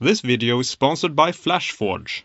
This video is sponsored by FlashForge.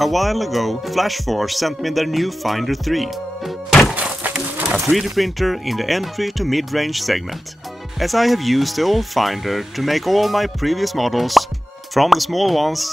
A while ago, FlashForge sent me their new Finder 3. A 3D printer in the entry to mid-range segment. As I have used the old Finder to make all my previous models, from the small ones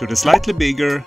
to the slightly bigger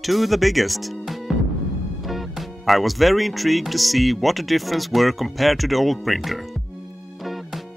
to the biggest. I was very intrigued to see what the difference were compared to the old printer.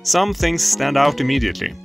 Some things stand out immediately.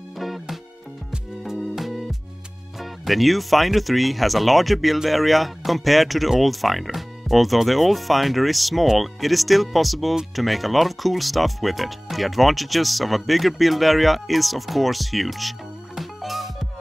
The new Finder 3 has a larger build area compared to the old Finder. Although the old Finder is small, it is still possible to make a lot of cool stuff with it. The advantages of a bigger build area is of course huge.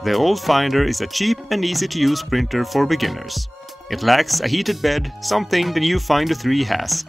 The old Finder is a cheap and easy to use printer for beginners. It lacks a heated bed, something the new Finder 3 has.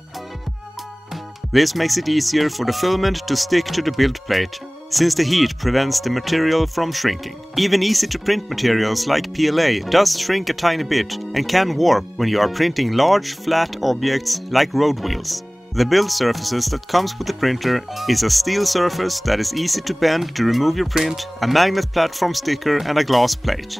This makes it easier for the filament to stick to the build plate since the heat prevents the material from shrinking. Even easy to print materials like PLA does shrink a tiny bit and can warp when you are printing large flat objects like road wheels. The build surfaces that comes with the printer is a steel surface that is easy to bend to remove your print, a magnet platform sticker and a glass plate.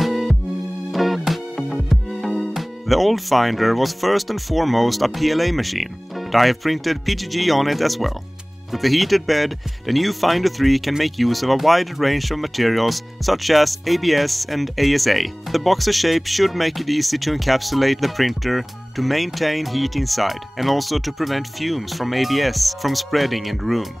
The old Finder was first and foremost a PLA machine, but I have printed PETG on it as well. With the heated bed, the new Finder 3 can make use of a wide range of materials such as ABS and ASA. The boxer shape should make it easy to encapsulate the printer to maintain heat inside and also to prevent fumes from ABS from spreading in the room.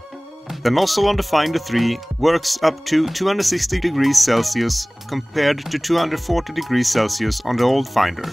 The nozzle on the Finder 3 works up to 260 degrees Celsius compared to 240 degrees Celsius on the old Finder.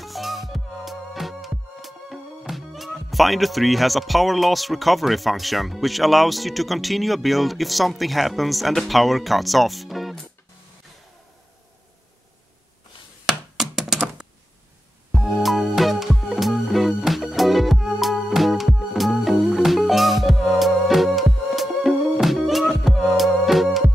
Finder 3 has a power loss recovery function, which allows you to continue a build if something happens and the power cuts off.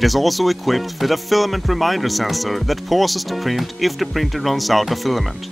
It is also equipped with a filament reminder sensor that pauses the print if the printer runs out of filament.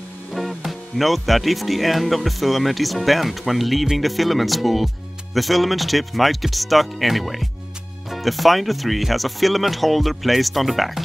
Note that if the end of the filament is bent when leaving the filament spool, the filament tip might get stuck anyway. The Finder 3 has a filament holder placed on the back.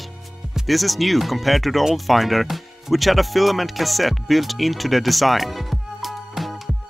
This is new compared to the old Finder, which had a filament cassette built into the design.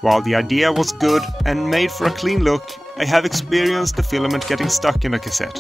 While the idea was good and made for a clean look, I have experienced the filament getting stuck in the cassette.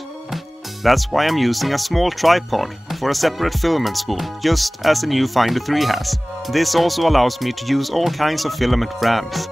That's why I'm using a small tripod for a separate filament spool, just as the new Finder 3 has. This also allows me to use all kinds of filament brands.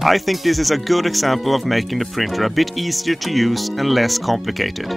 I think this is a good example of making the printer a bit easier to use and less complicated.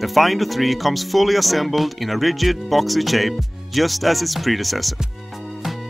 The Finder 3 comes fully assembled in a rigid, boxy shape, just as its predecessor.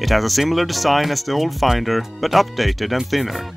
It has a similar design as the old Finder, but updated and thinner.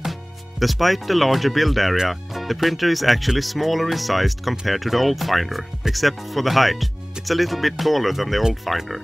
Despite the larger build area, the printer is actually smaller in size compared to the old Finder, except for the height. It's a little bit taller than the old Finder.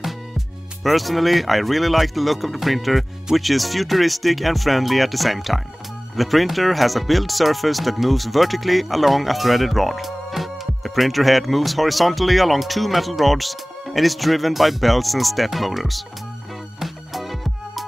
Personally, I really like the look of the printer, which is futuristic and friendly at the same time. The printer has a build surface that moves vertically along a threaded rod. The printer head moves horizontally along two metal rods and is driven by belts and step motors.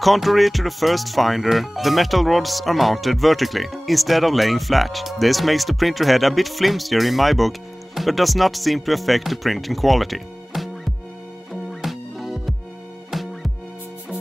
Contrary to the first Finder, the metal rods are mounted vertically, instead of laying flat. This makes the printer head a bit flimsier in my book, but does not seem to affect the printing quality.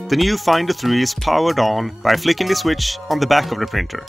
The new Finder 3 is powered on by flicking the switch on the back of the printer.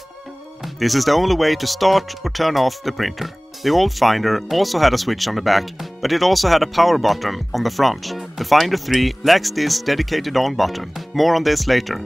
This is the only way to start or turn off the printer. The old Finder also had a switch on the back, but it also had a power button on the front. The Finder 3 lacks this dedicated on button. More on this later.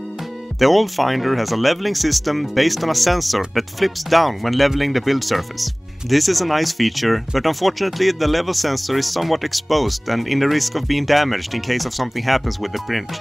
The old Finder has a leveling system based on a sensor that flips down when leveling the build surface. This is a nice feature, but unfortunately the level sensor is somewhat exposed and in the risk of being damaged in case of something happens with the print.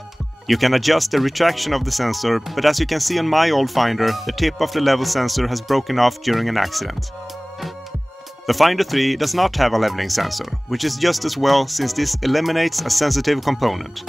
You can adjust the retraction of the sensor, but as you can see on my old Finder, the tip of the level sensor has broken off during an accident. The Finder 3 does not have a leveling sensor, which is just as well since this eliminates a sensitive component.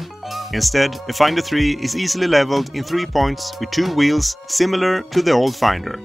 Instead, the Finder 3 is easily leveled in 3 points with two wheels similar to the old Finder,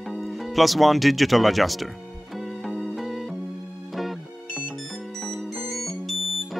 plus one digital adjuster.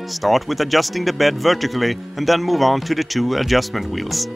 Start with adjusting the bed vertically and then move on to the two adjustment wheels.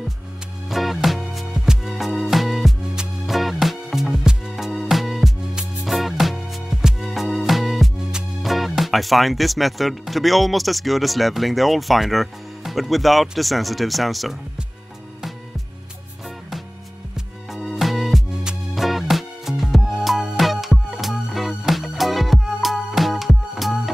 I find this method to be almost as good as leveling the old Finder, but without the sensitive sensor.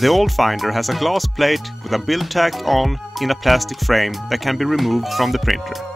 The old Finder has a glass plate with a build tack on in a plastic frame that can be removed from the printer.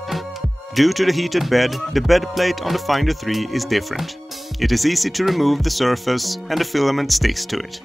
Due to the heated bed, the bed plate on the Finder 3 is different. It is easy to remove the surface and the filament sticks to it.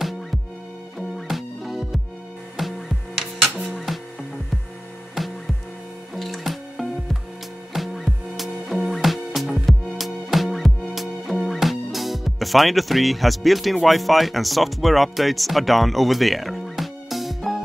The Finder 3 has built-in Wi-Fi and software updates are done over the air.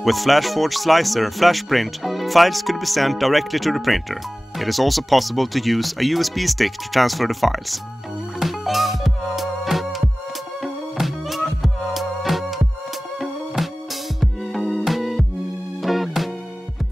With FlashForge Slicer FlashPrint, files could be sent directly to the printer, it is also possible to use a USB stick to transfer the files.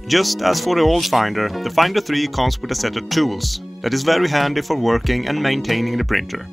Just as for the old Finder, the Finder 3 comes with a set of tools that is very handy for working and maintaining the printer.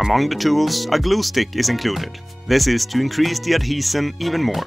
Among the tools, a glue stick is included. This is to increase the adhesion even more.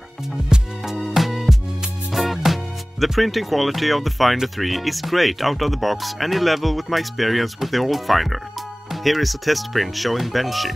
The printing quality of the Finder 3 is great out of the box any level with my experience with the old Finder. Here is a test print showing Benchy.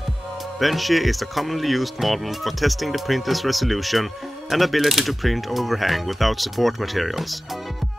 Benchy is a commonly used model for testing the printer's resolution and ability to print overhang without support materials.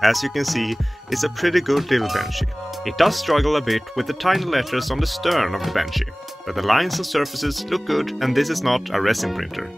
As you can see, it's a pretty good little Benchy. It does struggle a bit with the tiny letters on the stern of the Benchy, but the lines and surfaces look good and this is not a resin printer.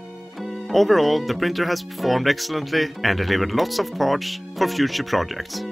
Overall, the printer has performed excellently and delivered lots of parts for future projects.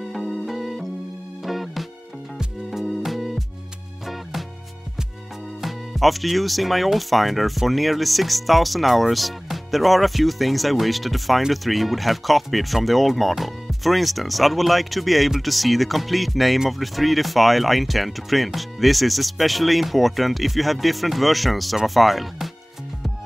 After using my old Finder for nearly 6000 hours, there are a few things I wish that the Finder 3 would have copied from the old model. For instance, I would like to be able to see the complete name of the 3D file I intend to print. This is especially important if you have different versions of a file.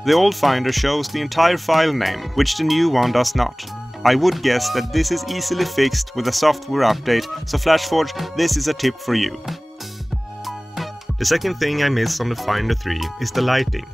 The old Finder shows the entire file name, which the new one does not. I would guess that this is easily fixed with a software update, so FlashForge, this is a tip for you. The second thing I miss on the Finder 3 is the lighting.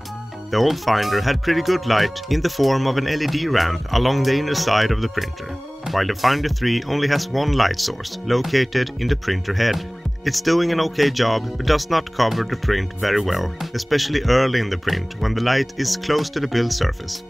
The old Finder had pretty good light in the form of an LED ramp along the inner side of the printer, while the Finder 3 only has one light source, located in the printer head. It's doing an okay job, but does not cover the print very well, especially early in the print when the light is close to the build surface.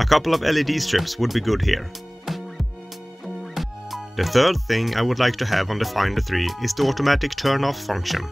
A couple of LED strips would be good here. The third thing I would like to have on the Finder 3 is the automatic turn off function.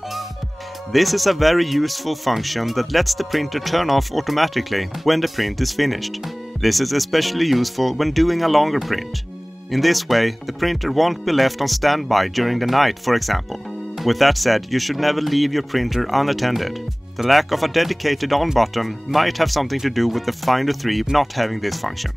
This is a very useful function that lets the printer turn off automatically when the print is finished. This is especially useful when doing a longer print. In this way, the printer won't be left on standby during the night, for example. With that said, you should never leave your printer unattended. The lack of a dedicated on button might have something to do with the Finder 3 not having this function.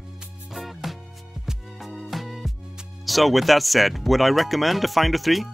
So with that said, would I recommend the Finder 3?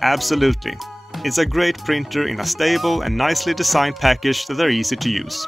Absolutely. It's a great printer in a stable and nicely designed package that are easy to use.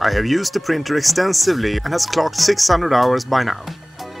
I have used the printer extensively and has clocked 600 hours by now.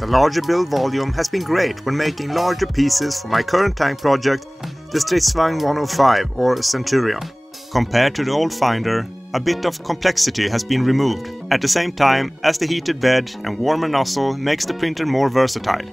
The larger build volume has been great when making larger pieces for my current tank project the Stridsvagn 105 or Centurion. Compared to the old Finder, a bit of complexity has been removed, at the same time as the heated bed and warmer nozzle makes the printer more versatile.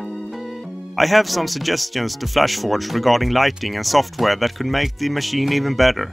I have some suggestions to FlashForge regarding lighting and software that could make the machine even better,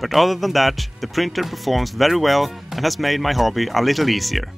but other than that, the printer performs very well and has made my hobby a little easier.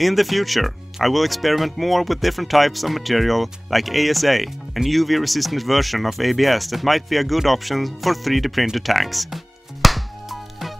In the future, I will experiment more with different types of material like ASA, an UV resistant version of ABS that might be a good option for 3D printed tanks.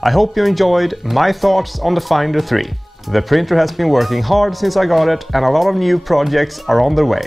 I hope you enjoyed my thoughts on the Finder 3. The printer has been working hard since I got it and a lot of new projects are on their way.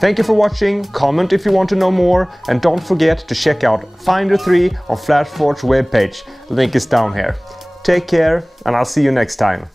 Thank you for watching, comment if you want to know more, and don't forget to check out Finder 3 on Flashforge webpage. Link is down here. Take care, and I'll see you next time.